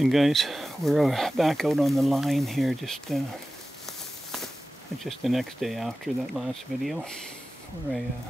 And guys, we're uh, back out on the line here just uh, just the next day after that last video where I uh,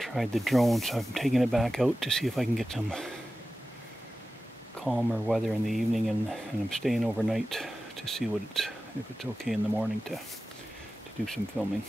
tried the drone so I'm taking it back out to see if I can get some calmer weather in the evening and, and I'm staying overnight to see what it's, if it's okay in the morning to, to do some filming.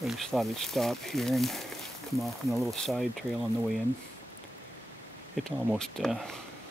But I just thought I'd stop here and come off on a little side trail on the way in. It's almost uh,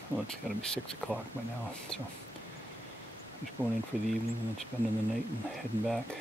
well, it's got to be 6 o'clock by now, so I'm just going in for the evening and then spending the night and heading back.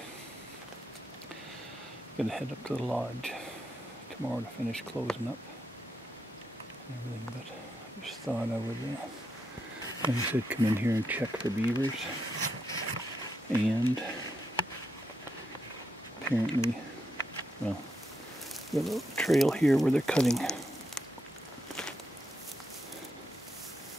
Gonna head up to the lodge tomorrow to finish closing up and everything, but I just thought I would, uh, like I said, come in here and check for beavers. And apparently, well, got a little trail here where they're cutting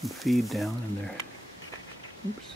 some feed down in there. Oops.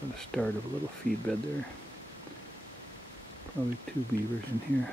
Got a start of a little feed bed there. Probably two beavers in here.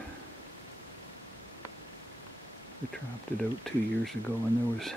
We trapped it out two years ago and there was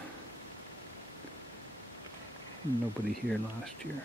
nobody here last year.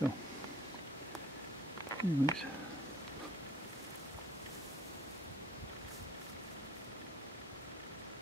So, anyways.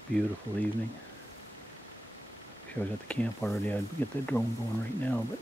Beautiful evening. Wish I was at the camp already. I'd get that drone going right now, but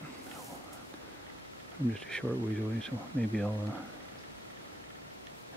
I'm just a short ways away, so maybe I'll uh,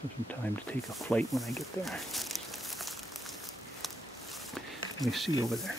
have some time to take a flight when I get there. Let me see over there.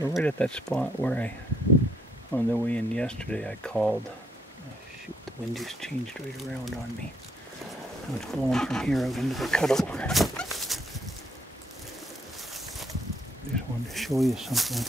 We're right at that spot where I, on the way in yesterday, I called. Oh, shoot, the wind just changed right around on me. I was blowing from here out into the cutover. Just wanted to show you something.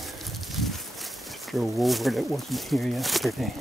Just drove over it. It wasn't here yesterday.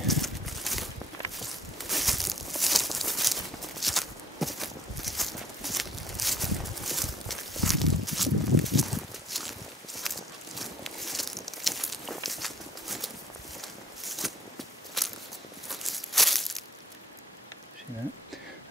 See that?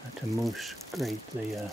That's a moose scrape. They uh,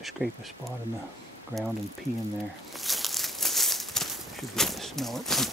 scrape a spot in the ground and pee in there. Should be able to smell it from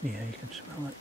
here. Yeah, you can smell it.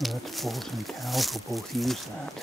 Well, that's bulls and cows will both use that.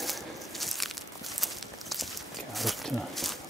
Cows to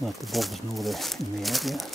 let the bulls know they're in the area.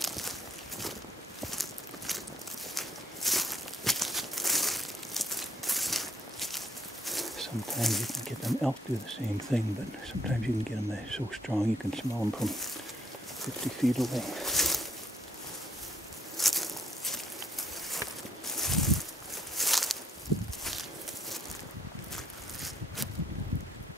Sometimes you can get them. Elk do the same thing, but sometimes you can get them they're so strong you can smell them from 50 feet away.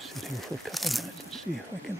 Sit here for a couple minutes and see if I can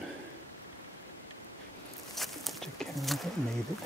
get a camera that made it.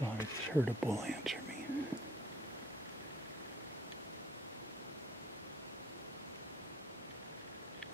I thought I just heard a bull answer me.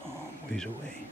Long ways away.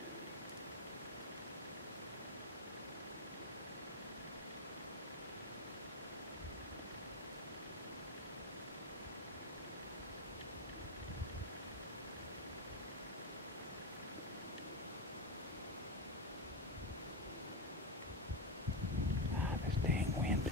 Ah, this dang wind.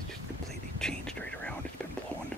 It's just completely changed right around. It's been blowing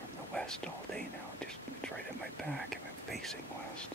from the west all day now. Just it's right at my back and I'm facing west.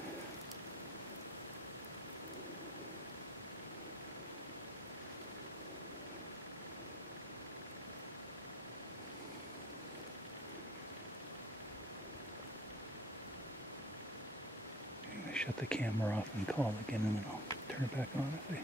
shut the camera off and call again and then I'll turn it back on if I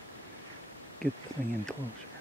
get the thing in closer.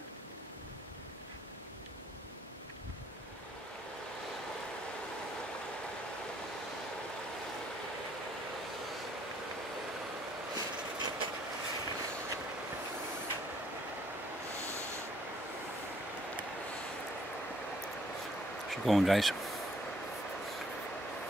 Going guys?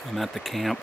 I'm at the camp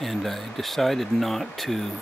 and I decided not to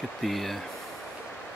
get the uh,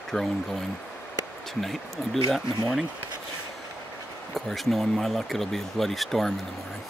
drone going tonight. I'll do that in the morning. Of course, knowing my luck, it'll be a bloody storm in the morning.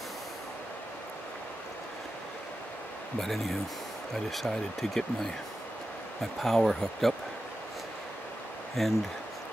But anywho, I decided to get my my power hooked up and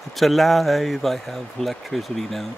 it's alive. I have electricity now.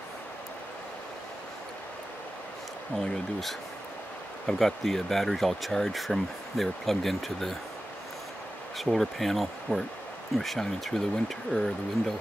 All I gotta do is I've got the uh, batteries all charged from they were plugged into the solar panel where it was shining through the winter or the window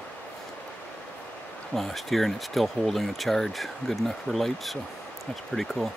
last year and it's still holding a charge good enough for lights so that's pretty cool.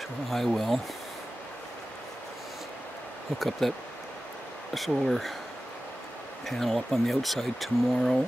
So I will hook up that solar panel up on the outside tomorrow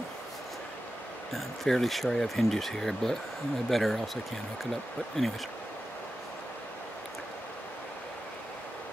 I'm fairly sure I have hinges here, but I better else I can't hook it up. But anyways,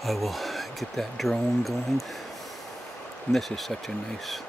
I will get that drone going. And this is such a nice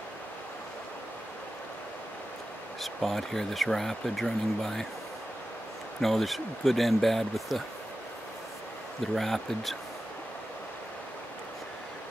spot here, this rapids running by. You know, there's good and bad with the the rapids.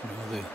You know, the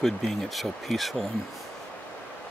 good being it's so peaceful and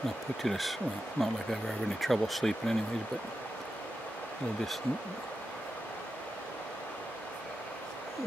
I'll put you to, well, not like I ever have any trouble sleeping anyways, but it'll just,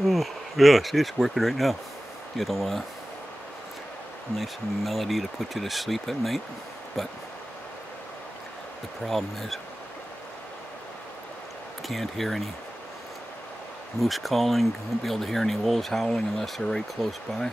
oh, yeah, see, it's working right now. It'll, uh, a nice melody to put you to sleep at night, but the problem is, can't hear any moose calling, won't be able to hear any wolves howling unless they're right close by.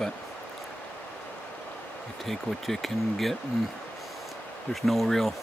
But you take what you can get and there's no real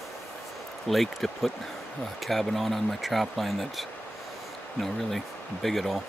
lake to put a cabin on on my trap line that's you know really big at all.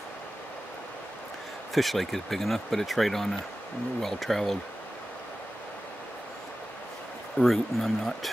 Fish Lake is big enough but it's right on a well-traveled route and I'm not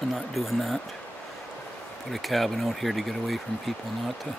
I'm not doing that. Put a cabin out here to get away from people not to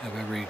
have every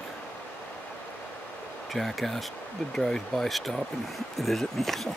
jackass that drives by stop and visit me. So,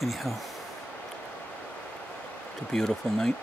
anyhow, it's a beautiful night,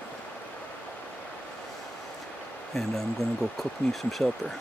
and I'm gonna go cook me some supper.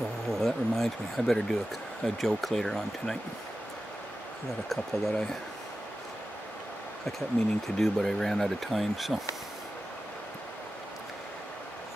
Oh, that reminds me, I better do a, a joke later on tonight. I got a couple that I I kept meaning to do, but I ran out of time, so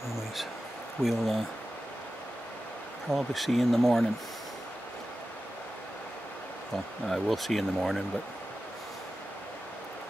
anyways, we'll uh, probably see you in the morning. Well, I will see you in the morning, but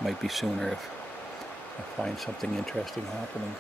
might be sooner if I find something interesting happening.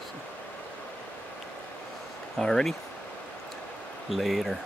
So. Alrighty, later.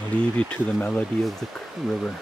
I'll leave you to the melody of the river.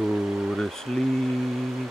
Go to sleep,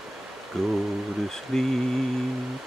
go to sleep.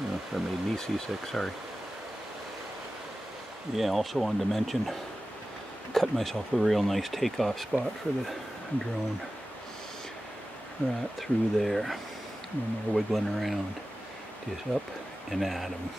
Oh, that made me seasick, sorry. Yeah, also wanted to mention, cut myself a real nice takeoff spot for the drone. Right through there. No more wiggling around. Just up and at them.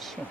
So.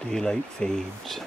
Daylight fades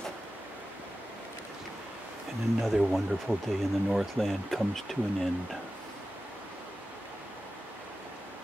and another wonderful day in the Northland comes to an end.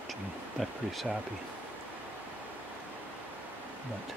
Gee, that's pretty sappy. But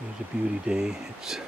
it was a beauty day. It's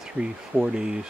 three, four days,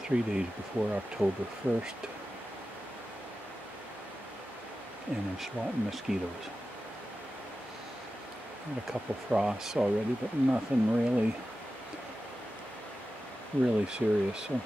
three days before October 1st. and I'm swatting mosquitoes. Had a couple frosts already, but nothing really, really serious. So,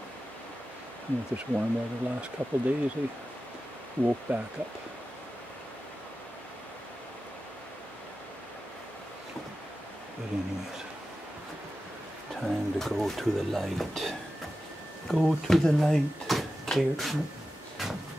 with this warm weather the last couple days, they woke back up. But anyways, time to go to the light. Go to the light. Car-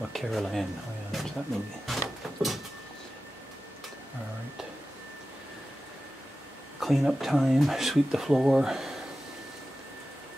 oh, Carol Anne. Oh yeah, that's that movie. All right. Clean up time, sweep the floor,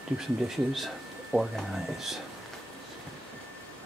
do some dishes, organize.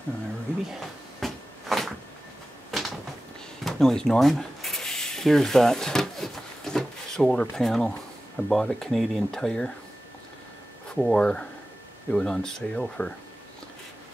Alrighty. Anyways, Norm, here's that solar panel. I bought at Canadian Tire for, it was on sale for,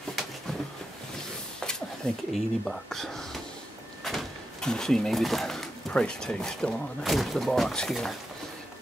I think 80 bucks. Let me see, maybe the price tag's still on. Here's the box here.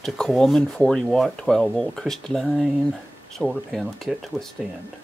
It's a Coleman 40 watt 12 volt crystalline solar panel kit with stand.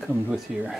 Comes with your,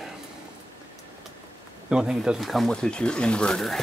the only thing it doesn't come with is your inverter.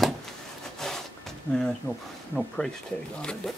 Yeah, there's no no price tag on it, but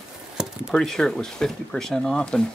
I'm pretty sure it was 50% off, and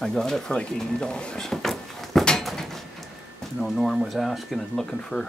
I got it for like eighty dollars. You know, Norm was asking and looking for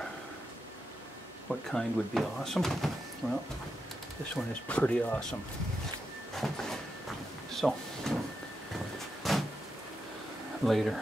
what kind would be awesome. Well, this one is pretty awesome. So, later.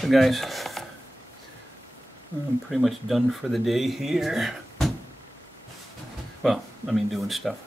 So guys, I'm pretty much done for the day here. Well, I mean doing stuff.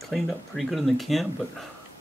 Cleaned up pretty good in the camp, but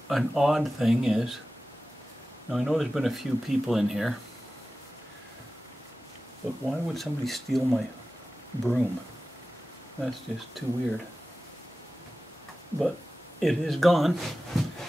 an odd thing is, now I know there's been a few people in here, but why would somebody steal my broom? That's just too weird. But it is gone,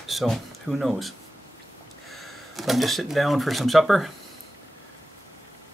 so who knows. I'm just sitting down for some supper.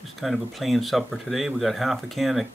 Just kind of a plain supper today. We got half a can of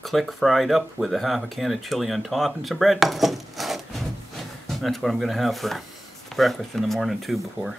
Klik fried up with a half a can of chili on top and some bread. And that's what I'm going to have for breakfast in the morning too before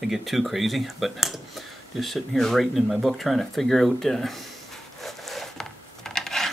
I get too crazy. But just sitting here writing in my book trying to figure out uh,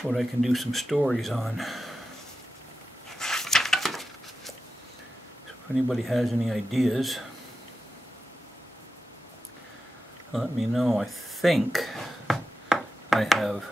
what I can do some stories on. So if anybody has any ideas, let me know. I think I have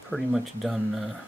pretty much done uh,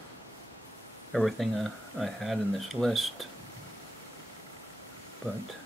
everything uh, I had in this list but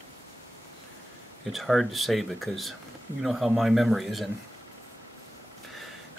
it's hard to say because you know how my memory is and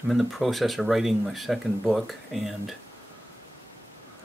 I'm in the process of writing my second book and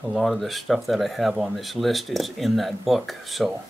a lot of the stuff that I have on this list is in that book so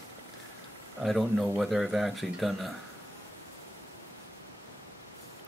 I don't know whether I've actually done a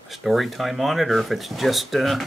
story time on it or if it's just uh,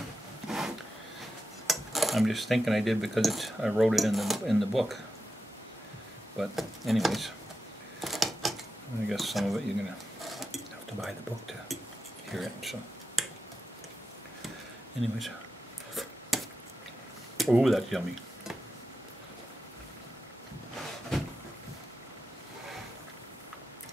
I'm just thinking I did because it's I wrote it in the in the book. But anyways I guess some of it you're gonna have to buy the book to hear it so anyways. Oh that's yummy.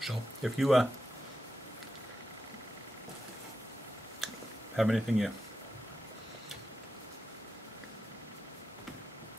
So if you uh have anything you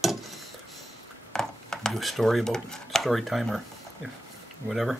do a story about story time or if, whatever,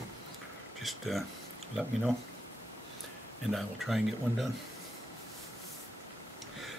just uh, let me know. And I will try and get one done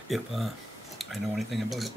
if uh, I know anything about it.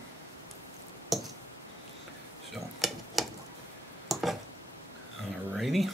So, alrighty.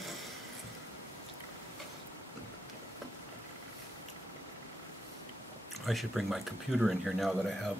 I should bring my computer in here now that I have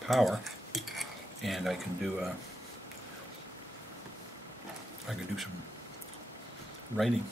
power and I can do a I can do some writing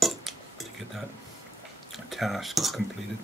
to that task completed.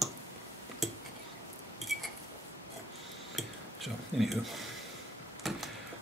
So, anywho,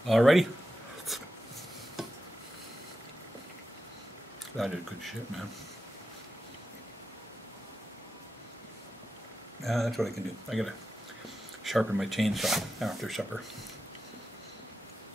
alrighty. That is good shit, man. Yeah, that's what I can do. I gotta sharpen my chainsaw after supper.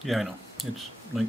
Yeah, I know. It's like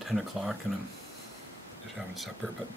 10 o'clock and I'm just having supper, but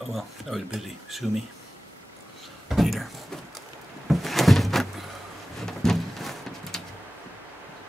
oh well, I was busy. Sue me. Later.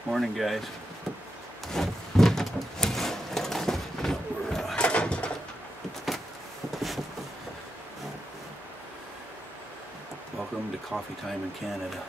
Morning, guys. Welcome to coffee time in Canada.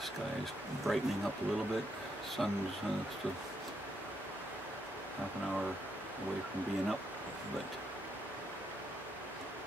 Sky is brightening up a little bit. Sun's uh, still half an hour away from being up, but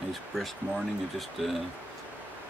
nice brisk morning. It's just uh,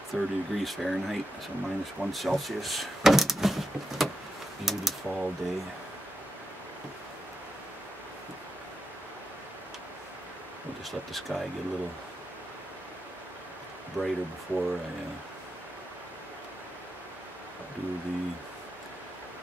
30 degrees Fahrenheit, so minus one Celsius. Beautiful day. We'll just let the sky get a little brighter before I uh, do the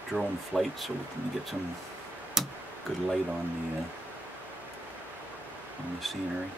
drone flight so we can get some good light on the uh, on the scenery.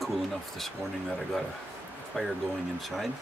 Cool enough this morning that I got a fire going inside.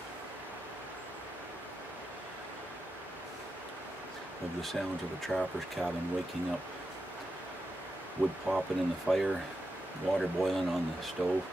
Of the sounds of a trapper's cabin waking up, wood popping in the fire, water boiling on the stove.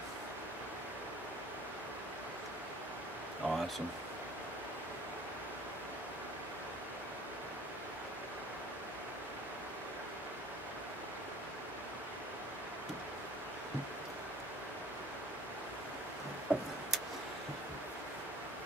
Awesome.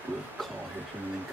Do a call here, see anything.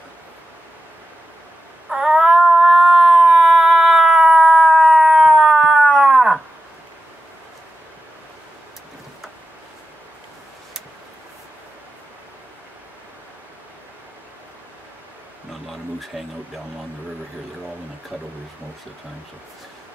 Not a lot of moose hang out down along the river here. They're all in the cutovers most of the time, so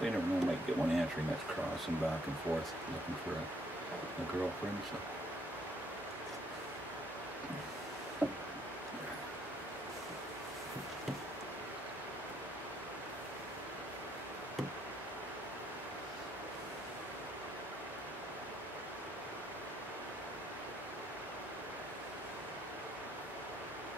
they never know. Might get one answering that's crossing back and forth looking for a, a girlfriend. So.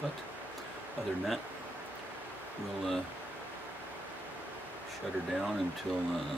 But other than that, we'll uh, shut her down until uh,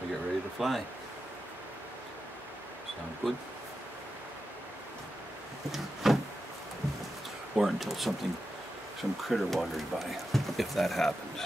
we get ready to fly. Sound good? Or until something, some critter wanders by, if that happens.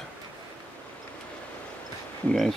You guys,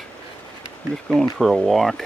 I'm just going for a walk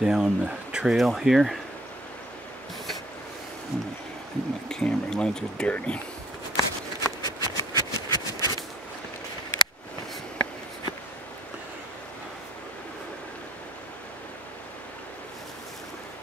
down the trail here. I think my camera lens is dirty.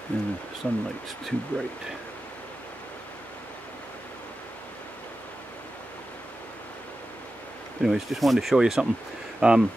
And the sunlight's too bright. Anyways, just wanted to show you something. Um,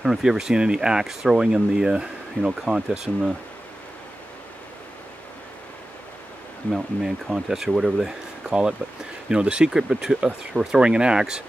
I don't know if you ever seen any axe throwing in the, uh, you know, contest in the mountain man contest or whatever they call it. But you know, the secret uh, for throwing an axe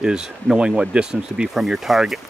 is knowing what distance to be from your target.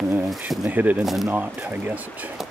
Uh, shouldn't have hit it in the knot. I guess it's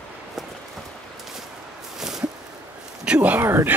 too hard.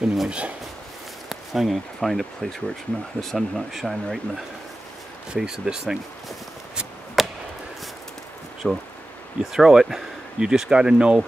Anyways, I'm to find a place where it's not, the sun's not shining right in the face of this thing. So you throw it, you just got to know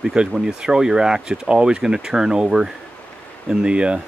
because when you throw your axe, it's always to turn over in the uh,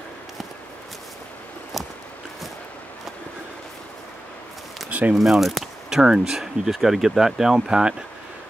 same amount of turns. You just got to get that down pat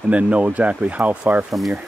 and then know exactly how far from your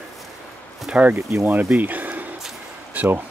target you want to be. So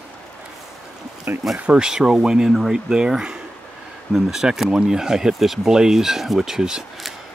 like my first throw went in right there and then the second one you, I hit this blaze which is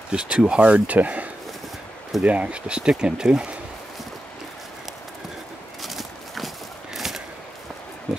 just too hard to for the axe to stick into.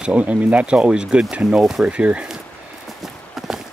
So, I mean, that's always good to know for if you're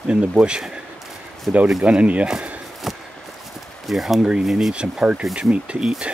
in the bush without a gun and you, you're hungry and you need some partridge meat to eat.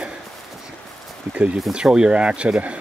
because you can throw your axe at a,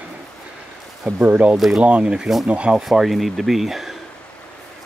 a bird all day long and if you don't know how far you need to be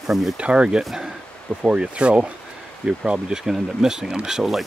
from your target before you throw you're probably just going to end up missing them so like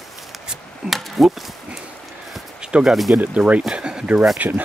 whoop. Still got to get it the right direction.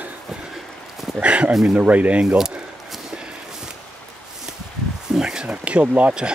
Or I mean the right angle. Like I said I've killed lots of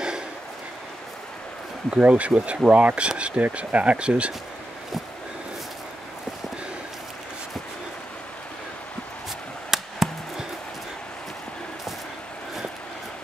grouse with rocks sticks axes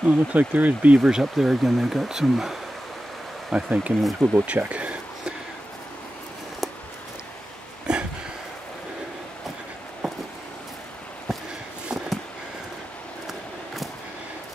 Oh, looks like there is beavers up there again. They've got some, I think. Anyways, we'll go check.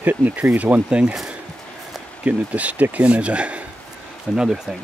Hitting the tree is one thing. Getting it to stick in is a, another thing.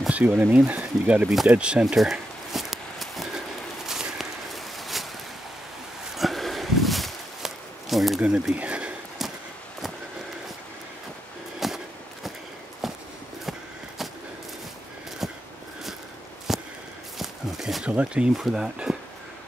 You see what I mean? You got to be dead center. or you're going to be okay so let's aim for that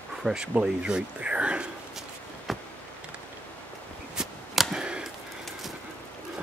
fresh blaze right there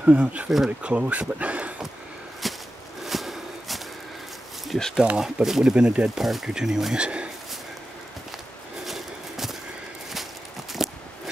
well, it's fairly close but just off but it would have been a dead partridge anyways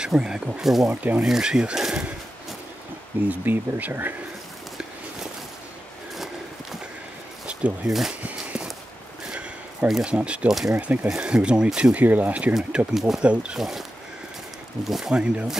So we're gonna go for a walk down here, see if these beavers are still here. Or I guess not still here. I think I, there was only two here last year and I took them both out, so we'll go find out.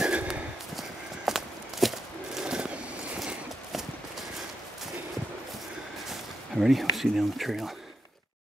Ready? We'll see down the trail.